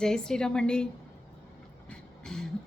జై శ్రీరామ్ అండి.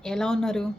ఎలా ఉన్నారు?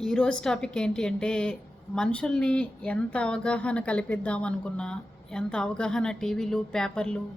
ఈరోజు టాపిక్ ఏంటి అంటే మనుషుల్ని ఎంత అవగాహన కల్పిద్దాం అనుకున్నా ఎంత అవగాహన టీవీలు పేపర్లు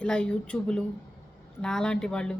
ఇలా యూట్యూబ్లు నాలాంటి వాళ్ళు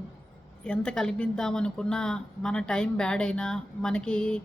ఎంత కల్పిద్దాం అనుకున్నా మన టైం బ్యాడ్ అయినా మనకి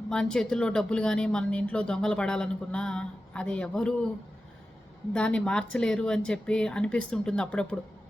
మన చేతుల్లో డబ్బులు కానీ మన ఇంట్లో దొంగలు పడాలనుకున్నా అది ఎవరు దాన్ని మార్చలేరు అని చెప్పి అనిపిస్తుంటుంది అప్పుడప్పుడు.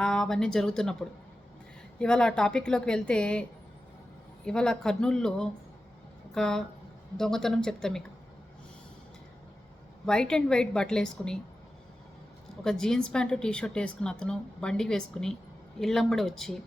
అవన్నీ జరుగుతున్నప్పుడు. ఇవాళ టాపిక్లోకి వెళ్తే ఇవాళ కర్నూలులో ఒక దొంగతనం చెప్తా మీకు. వైట్ అండ్ వైట్ బట్టలు వేసుకుని ఒక జీన్స్ ప్యాంటు టీ షర్ట్ వేసుకున్న అతను బండి వేసుకుని ఇల్లంబడి వచ్చి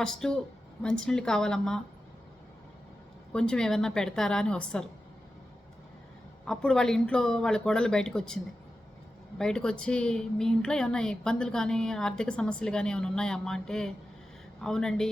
ఫస్ట్ మంచినీళ్ళు కావాలమ్మా కొంచెం ఏమన్నా పెడతారా? అని వస్తారు. అప్పుడు వాళ్ళ ఇంట్లో వాళ్ళ కోడలు బయటకు వచ్చింది. బయటకు వచ్చి మీ ఇంట్లో ఏమైనా ఇబ్బందులు కానీ ఆర్థిక సమస్యలు కానీ ఏమైనా ఉన్నాయమ్మా అంటే అవునండి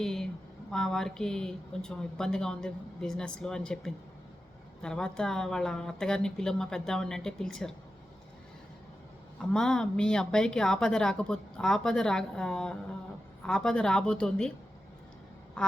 మా వారికి కొంచెం ఇబ్బందిగా ఉంది బిజినెస్లో అని చెప్పింది. తర్వాత వాళ్ళ అత్తగారిని పిల్లమ్మ పెద్దామండి అంటే పిలిచారు. అమ్మ మీ అబ్బాయికి ఆపద రాకపో ఆపద రా ఆపద రాబోతోంది.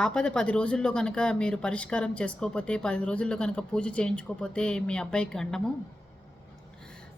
ఆపద పది రోజుల్లో కనుక మీరు పరిష్కారం చేసుకోకపోతే పది రోజుల్లో కనుక పూజ చేయించుకోకపోతే మీ అబ్బాయికి గండము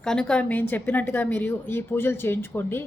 కనుక మేము చెప్పినట్టుగా మీరు ఈ పూజలు చేయించుకోండి.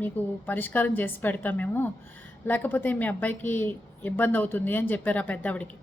మీకు పరిష్కారం చేసి పెడతాం మేము. లేకపోతే మీ అబ్బాయికి ఇబ్బంది అవుతుంది అని చెప్పారు ఆ పెద్దవాడికి.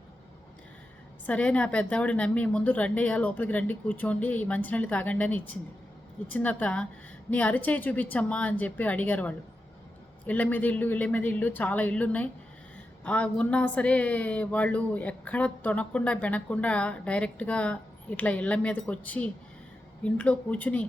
సరే నా పెద్దవాడి నమ్మి ముందు రండియ్యా లోపలికి రండి కూర్చోండి ఈ మంచినీళ్ళు తాగండి అని ఇచ్చింది. ఇచ్చిన తర్వాత నీ అరిచేయి చూపించమ్మా అని చెప్పి అడిగారు వాళ్ళు. ఇళ్ళ మీద ఇల్లు ఇళ్ళ మీద ఇల్లు చాలా ఇళ్ళు ఉన్నాయి ఉన్నా సరే వాళ్ళు ఎక్కడ తొనకుండా బెనకుండా డైరెక్ట్గా ఇట్లా ఇళ్ళ మీదకి వచ్చి ఇంట్లో కూర్చుని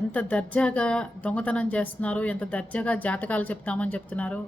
ఎంత దర్జాగా దొంగతనం చేస్తున్నారో ఎంత దర్జాగా జాతకాలు చెప్తామని చెప్తున్నారు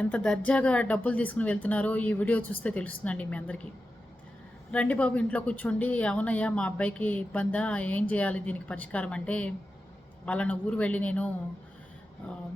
ఎంత దర్జాగా డబ్బులు తీసుకుని వెళ్తున్నారో ఈ వీడియో చూస్తే తెలుస్తుందండి మీ అందరికీ. రండి బాబు ఇంట్లో కూర్చోండి. అవునయ్యా మా అబ్బాయికి ఇబ్బందా? ఏం చేయాలి? దీనికి పరిష్కారం అంటే వాళ్ళని ఊరు వెళ్ళి నేను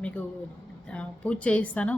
మీకు పూజ చేయిస్తాను.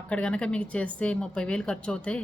అక్కడ కనుక మీకు చేస్తే ముప్పై వేలు ఖర్చు అవుతాయి.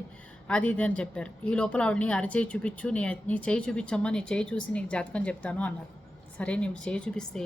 అది ఇది అని చెప్పారు. ఈ లోపల ఆవిడని అరిచేయి చూపించు నీ నీ చేయి చూపించమ్మా నీ చేయి చూసి నీకు జాతకం చెప్తాను అన్నారు. సరే నేను చేయి చూపిస్తే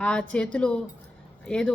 ఆ చేతిలో ఏదో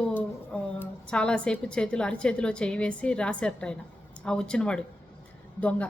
చాలాసేపు చేతిలో అరిచేతిలో చేయి వేసి రాసేట ఆయన ఆ వచ్చినవాడు దొంగ.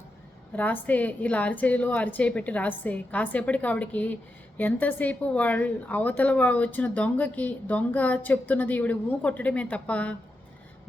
రాస్తే ఇలా అరిచేయిలో అరిచేయి పెట్టి రాస్తే కాసేపటికి ఆవిడకి ఎంతసేపు వాళ్ళ అవతల వా- వచ్చిన దొంగకి దొంగ చెప్తున్నది ఈవిడ ఊ కొట్టడమే తప్ప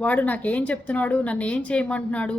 వాడు నాకేం చెప్తున్నాడు నన్ను ఏం చేయమంటున్నాడు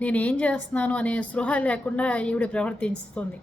నేను ఏం చేస్తున్నాను అనే స్పృహ లేకుండా ఈవిడ ప్రవర్తిస్తుంది.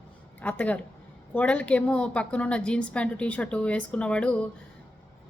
అత్తగారు. కోడలికేమో పక్కనున్న జీన్స్ ప్యాంటు టీషర్టు వేసుకున్నవాడు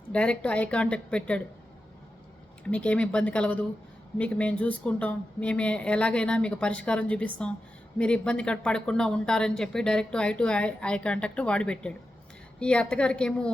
డైరెక్ట్ ఐ కాంటాక్ట్ పెట్టాడు. మీకేమి ఇబ్బంది కలగదు. మీకు మేము చూసుకుంటాం. మేము ఎలాగైనా మీకు పరిష్కారం చూపిస్తాం. మీరు ఇబ్బంది పడకుండా ఉంటారని చెప్పి direct eye to eye eye contact వాడి పెట్టాడు. ఈ అత్తగారికి ఏమో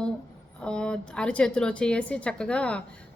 అరచేతిలో చేసి చక్కగా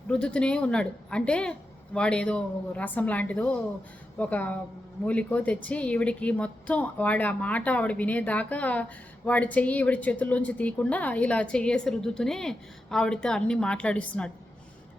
రుద్దుతూనే ఉన్నాడు. అంటే వాడు ఏదో రసం లాంటిదో ఒక మూలికో తెచ్చి ఈవిడికి మొత్తం వాడి ఆ మాట ఆవిడ వినేదాకా వాడి చెయ్యి ఈవిడి చేతుల్లోంచి తీయకుండా ఇలా చెయ్యేసి రుద్దుతూనే ఆవిడతో అన్నీ మాట్లాడిస్తున్నాడు.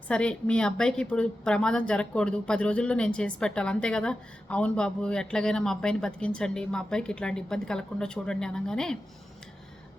సరే మీ అబ్బాయికి ఇప్పుడు ప్రమాదం జరగకూడదు. పది రోజుల్లో నేను చేసి పెట్టాలి. అంతే కదా? అవును బాబు ఎట్లాగైనా మా అబ్బాయిని బతికించండి. మా అబ్బాయికి ఇట్లాంటి ఇబ్బంది కలగకుండా చూడండి అనగానే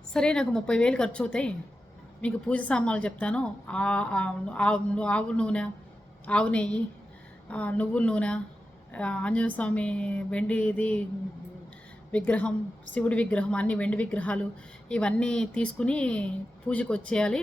సరే నాకు ముప్పై వేలు ఖర్చు అవుతాయి. మీకు పూజ సామాన్లు చెప్తాను. ఆవు ఆవు నూనె ఆవు నెయ్యి నువ్వుల నూనె ఆంజనేయ స్వామి వెండిది విగ్రహం శివుడి విగ్రహం అన్ని వెండి విగ్రహాలు ఇవన్నీ తీసుకుని పూజకు వచ్చేయాలి.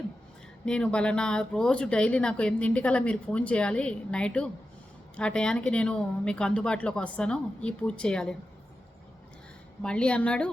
నేను బలనా రోజు డైలీ నాకు ఎనిమిదింటికల్లా మీరు ఫోన్ చేయాలి నైటు. ఆ టయానికి నేను మీకు అందుబాటులోకి వస్తాను ఈ పూజ చేయాలి. మళ్ళీ అన్నాడు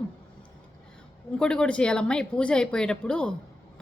ఇంకోటి కూడా చేయాలమ్మా ఈ పూజ అయిపోయేటప్పుడు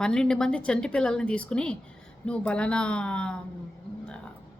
పన్నెండు మంది చంటి పిల్లల్ని తీసుకుని నువ్వు బలానా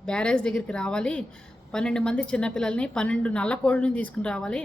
బ్యారేజ్ దగ్గరికి రావాలి. పన్నెండు మంది చిన్నపిల్లల్ని పన్నెండు నల్ల కోళ్ళని తీసుకుని రావాలి.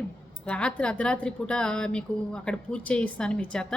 రాత్రి అర్ధరాత్రి పూట మీకు అక్కడ పూజ చేయిస్తాను మీ చేత.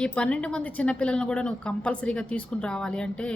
ఈ పన్నెండు మంది చిన్నపిల్లలను కూడా నువ్వు కంపల్సరీగా తీసుకుని రావాలి అంటే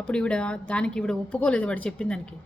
అప్పుడు ఈవిడ దానికి ఈవిడ ఒప్పుకోలేదు వాడు చెప్పిన దానికి.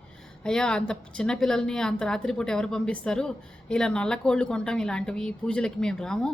అయ్యా అంత చిన్నపిల్లల్ని అంత రాత్రిపూట ఎవరు పంపిస్తారు? ఇలా నల్ల కోళ్ళు కొంటాం ఇలాంటివి ఈ పూజలకి మేము రాము.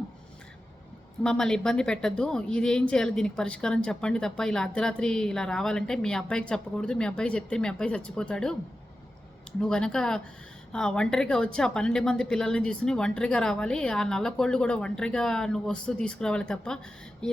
మమ్మల్ని ఇబ్బంది పెట్టద్దు. ఇది ఏం చేయాలి? దీనికి పరిష్కారం చెప్పండి తప్ప ఇలా అర్ధరాత్రి ఇలా రావాలంటే మీ అబ్బాయికి చెప్పకూడదు. మీ అబ్బాయి చెప్తే మీ అబ్బాయి చచ్చిపోతాడు. నువ్వు గనక ఒంటరిగా వచ్చి ఆ పన్నెండు మంది పిల్లల్ని తీసుకుని ఒంటరిగా రావాలి. ఆ నల్లకోళ్ళు కూడా ఒంటరిగా నువ్వు వస్తూ తీసుకురావాలి తప్ప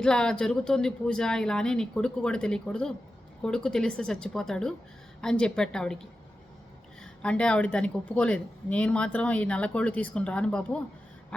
ఇలా జరుగుతుంది పూజ ఇలా అని నీ కొడుకు కూడా తెలియకూడదు. కొడుకు తెలిస్తే చచ్చిపోతాడు అని చెప్పాట ఆవిడికి. అంటే ఆవిడ దానికి ఒప్పుకోలేదు. నేను మాత్రం ఈ నల్లకోళ్ళు తీసుకుని రాను బాబు.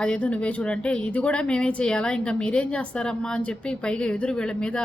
అదేదో నువ్వే చూడంటే ఇది కూడా మేమే చేయాలా? ఇంకా మీరేం చేస్తారమ్మా అని చెప్పి పైగా ఎదురు వీళ్ళ మీద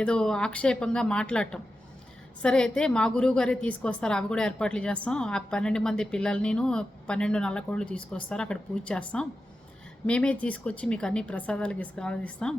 ఏదో ఆక్షేపంగా మాట్లాడటం. సరే అయితే మా గురువు గారే తీసుకొస్తారు. అవి కూడా ఏర్పాట్లు చేస్తాం. ఆ పన్నెండు మంది పిల్లలు నేను పన్నెండు నల్లకోళ్ళు తీసుకొస్తారు. అక్కడ పూజ చేస్తాం. మేమే తీసుకొచ్చి మీకు అన్ని ప్రసాదాలు ఇస్తాం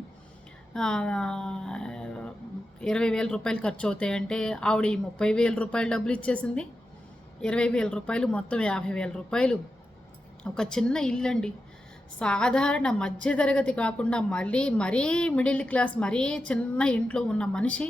ఇరవై వేల రూపాయలు ఖర్చు అవుతాయంటే ఆవిడ ఈ ముప్పై వేల రూపాయలు డబ్బులు ఇచ్చేసింది. ఇరవై వేల రూపాయలు మొత్తం యాభై వేల రూపాయలు. ఒక చిన్న ఇల్లు అండి సాధారణ మధ్యతరగతి కాకుండా మళ్ళీ మరీ మిడిల్ క్లాస్ మరీ చిన్న ఇంట్లో ఉన్న మనిషి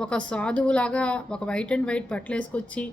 ఒక సాధువులాగా ఒక వైట్ అండ్ వైట్ బట్టలు వేసుకొచ్చి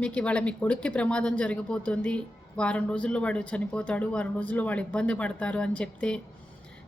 మీకు ఇవాళ మీ కొడుక్కి ప్రమాదం జరిగిపోతుంది. వారం రోజుల్లో వాడు చనిపోతాడు. వారం రోజుల్లో వాడు ఇబ్బంది పడతారు అని చెప్తే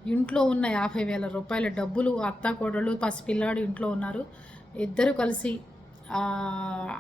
ఇంట్లో ఉన్న యాభై వేల రూపాయల డబ్బులు అత్త కోడలు పసిపిల్లాడు ఇంట్లో ఉన్నారు. ఇద్దరు కలిసి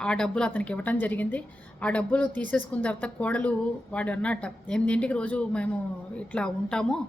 ఆ డబ్బులు అతనికి ఇవ్వటం జరిగింది. ఆ డబ్బులు తీసేసుకున్న తర్వాత కోడలు వాడు అన్నట్ట ఎనిమిదింటికి రోజు మేము ఇట్లా ఉంటాము.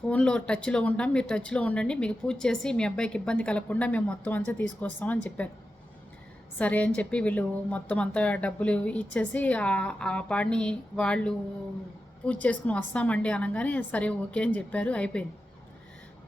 ఫోన్లో టచ్లో ఉంటాం మీరు టచ్లో ఉండండి మీకు పూజ చేసి మీ అబ్బాయికి ఇబ్బంది కలగకుండా మేము మొత్తం అంతా తీసుకొస్తామని చెప్పారు. సరే అని చెప్పి వీళ్ళు మొత్తం అంతా డబ్బులు ఇచ్చేసి ఆ- పాడిని వాళ్ళు పూజ చేసుకుని వస్తామండి అనగానే సరే ఓకే అని చెప్పారు అయిపోయింది.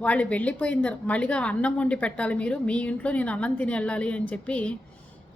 వాళ్ళు వెళ్ళిపోయిన తర్వాత మళ్ళీగా అన్నం వండి పెట్టాలి మీరు మీ ఇంట్లో నేను అన్నం తిని వెళ్ళాలి అని చెప్పి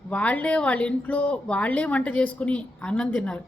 వాళ్ళే వాళ్ళ ఇంట్లో వాళ్ళే వంట చేసుకుని అన్నం తిన్నారు.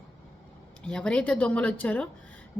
ఎవరైతే దొంగలు వచ్చారో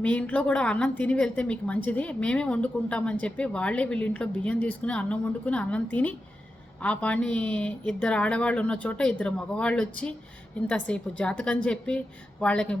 మీ ఇంట్లో కూడా అన్నం తిని వెళ్తే మీకు మంచిది. మేమే వండుకుంటామని చెప్పి వాళ్ళే వీళ్ళ ఇంట్లో బియ్యం తీసుకుని అన్నం వండుకుని అన్నం తిని ఆ పని ఇద్దరు ఆడవాళ్ళు ఉన్న చోట ఇద్దరు మగవాళ్ళు వచ్చి ఇంతసేపు జాతకం చెప్పి వాళ్ళకి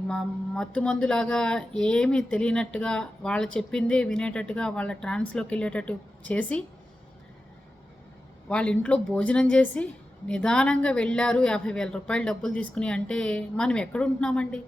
మత్తు మందులాగా ఏమీ తెలియనట్టుగా వాళ్ళు చెప్పిందే వినేటట్టుగా వాళ్ళ ట్రాన్స్లోకి వెళ్ళేటట్టు చేసి వాళ్ళ ఇంట్లో భోజనం చేసి నిదానంగా వెళ్ళారు. యాభై వేల రూపాయలు డబ్బులు తీసుకుని అంటే మనం ఎక్కడ ఉంటున్నామండి?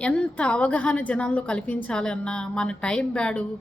ఎంత అవగాహన జనాల్లో కల్పించాలన్నా మన టైం బ్యాడు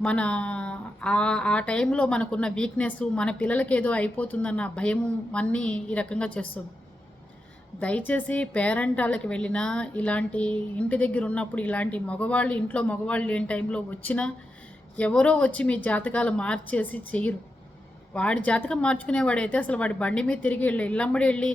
మన ఆ ఆ టైంలో మనకున్న వీక్నెస్ మన పిల్లలకి ఏదో అయిపోతుందన్న భయము అన్నీ ఈ రకంగా చేస్తుంది. దయచేసి పేరెంట్ వాళ్ళకి వెళ్ళినా ఇలాంటి ఇంటి దగ్గర ఉన్నప్పుడు ఇలాంటి మగవాళ్ళు ఇంట్లో మగవాళ్ళు లేని టైంలో వచ్చినా ఎవరో వచ్చి మీ జాతకాలు మార్చేసి చేయరు. వాడి జాతకం మార్చుకునేవాడైతే అసలు వాడి బండి మీద తిరిగి వెళ్ళి ఇల్లమ్మడి వెళ్ళి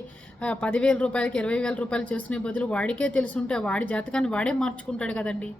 పదివేల రూపాయలకి ఇరవై వేల రూపాయలు చేసుకునే బదులు వాడికే తెలుసుంటే వాడి జాతకాన్ని వాడే మార్చుకుంటాడు కదండి.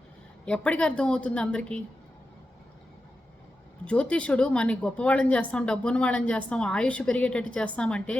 ఎప్పటికీ అర్థమవుతుంది అందరికీ? జ్యోతిషుడు మన గొప్పవాళ్ళని చేస్తాం డబ్బున్న వాళ్ళని చేస్తాం ఆయుష్ పెరిగేటట్టు చేస్తామంటే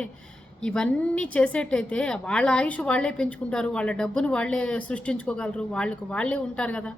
ఇవన్నీ చేసేటైతే వాళ్ళ ఆయుష్ వాళ్ళే పెంచుకుంటారు వాళ్ళ డబ్బును వాళ్ళే సృష్టించుకోగలరు వాళ్ళకు వాళ్ళే ఉంటారు కదా.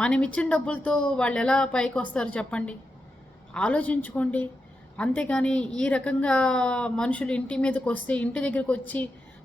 మనం ఇచ్చిన డబ్బులతో వాళ్ళు ఎలా పైకి వస్తారు చెప్పండి? ఆలోచించుకోండి. అంతేగాని ఈ రకంగా మనుషులు ఇంటి మీదకి వస్తే ఇంటి దగ్గరికి వచ్చి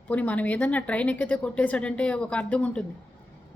పోనీ మనం ఏదన్నా ట్రైన్ ఎక్కితే కొట్టేశాడంటే ఒక అర్థం ఉంటుంది.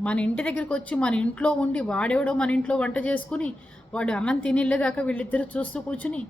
మన ఇంటి దగ్గరికి వచ్చి మన ఇంట్లో ఉండి వాడెవడో మన ఇంట్లో వంట చేసుకుని వాడు అన్నం తినేళ్ళేదాకా వీళ్ళిద్దరూ చూస్తూ కూర్చుని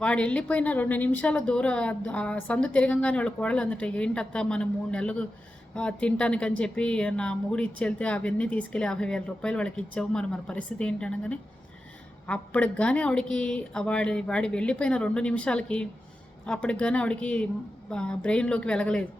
వాడు వెళ్ళిపోయిన రెండు నిమిషాల దూర సందు తిరగంగానే వాళ్ళ కోడలు అందట ఏంటత్త మనం మూడు నెలలు తినటానికని చెప్పి నా మొగుడు ఇచ్చి వెళ్తే అవన్నీ తీసుకెళ్ళి యాభై వేల రూపాయలు వాళ్ళకి ఇచ్చావు మరి మన పరిస్థితి ఏంటి? అనగానే అప్పటికి కానీ ఆవిడకి వాడి వాడి వెళ్ళిపోయిన రెండు నిమిషాలకి అప్పటికి కానీ ఆవిడకి బ్రెయిన్లోకి వెలగలేదు.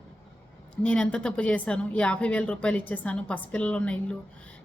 నేను ఎంత తప్పు చేశాను? ఈ యాభై వేల రూపాయలు ఇచ్చేసాను పసిపిల్లలు ఉన్న ఇల్లు.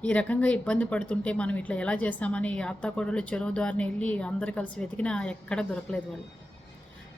ఈ రకంగా ఇబ్బంది పడుతుంటే మనం ఇట్లా ఎలా చేస్తామని అత్తకోడలు చెరువు ద్వారానే వెళ్ళి అందరు కలిసి వెతికినా ఎక్కడ దొరకలేదు వాళ్ళు.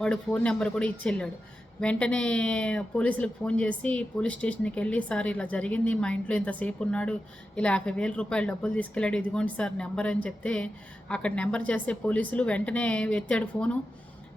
వాడు ఫోన్ నెంబర్ కూడా ఇచ్చి వెళ్ళాడు. వెంటనే పోలీసులకు ఫోన్ చేసి పోలీస్ స్టేషన్కి వెళ్ళి సార్ ఇలా జరిగింది మా ఇంట్లో ఇంతసేపు ఉన్నాడు ఇలా యాభై వేల రూపాయలు డబ్బులు తీసుకెళ్ళాడు ఇదిగోండి సార్ నెంబర్ అని చెప్తే అక్కడ నెంబర్ చేస్తే పోలీసులు వెంటనే ఎత్తాడు ఫోను.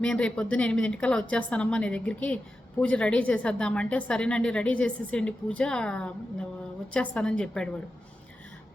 మేము రేపు పొద్దున ఎనిమిదింటికల్లా వచ్చేస్తానమ్మా నీ దగ్గరికి పూజ రెడీ చేసేద్దామంటే సరేనండి రెడీ చేసేసేయండి పూజ వచ్చేస్తానని చెప్పాడు వాడు.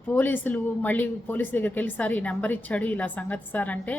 పోలీసులు మళ్ళీ పోలీసు దగ్గరికి వెళ్ళి సార్ ఈ నెంబర్ ఇచ్చాడు ఇలా సంగతి సార్ అంటే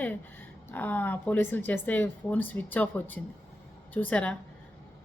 పోలీసులు చేస్తే ఫోన్ స్విచ్ ఆఫ్ వచ్చింది. చూసారా?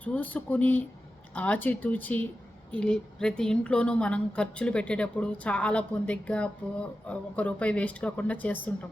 చూసుకుని ఆచితూచి ఇది ప్రతి ఇంట్లోనూ మనం ఖర్చులు పెట్టేటప్పుడు చాలా పొందిగ్గా ఒక రూపాయి వేస్ట్ కాకుండా చేస్తుంటాం.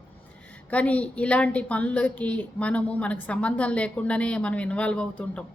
కానీ ఇలాంటి పనులకి మనము మనకు సంబంధం లేకుండానే మనం ఇన్వాల్వ్ అవుతుంటాం.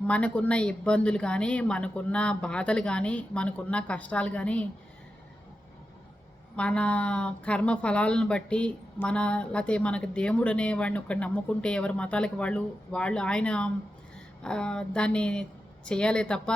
మనకున్న ఇబ్బందులు కానీ మనకున్న బాధలు కానీ మనకున్న కష్టాలు కానీ మన కర్మ ఫలాలను బట్టి మన లేకపోతే మనకు దేవుడు అనే వాడిని ఒకటి నమ్ముకుంటే ఎవరి మతాలకి వాళ్ళు వాళ్ళు ఆయన దాన్ని చేయాలే తప్ప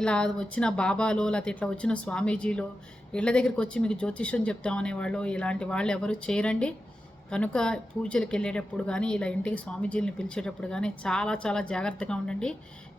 ఇలా వచ్చిన బాబాలో లేకపోతే ఇట్లా వచ్చిన స్వామీజీలో ఇళ్ళ దగ్గరికి వచ్చి మీకు జ్యోతిష్యం చెప్తామనే వాళ్ళు ఇలాంటి వాళ్ళు ఎవరు చేయరండి. కనుక పూజలకు వెళ్ళేటప్పుడు కానీ ఇలా ఇంటికి స్వామీజీని పిలిచేటప్పుడు కానీ చాలా చాలా జాగ్రత్తగా ఉండండి.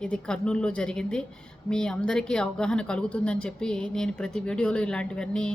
ఇది కర్నూలులో జరిగింది. మీ అందరికీ అవగాహన కలుగుతుందని చెప్పి నేను ప్రతి వీడియోలో ఇలాంటివన్నీ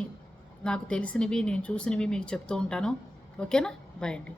నాకు తెలిసినవి నేను చూసినవి మీకు చెప్తూ ఉంటాను. ఓకేనా? బాయ్ అండి.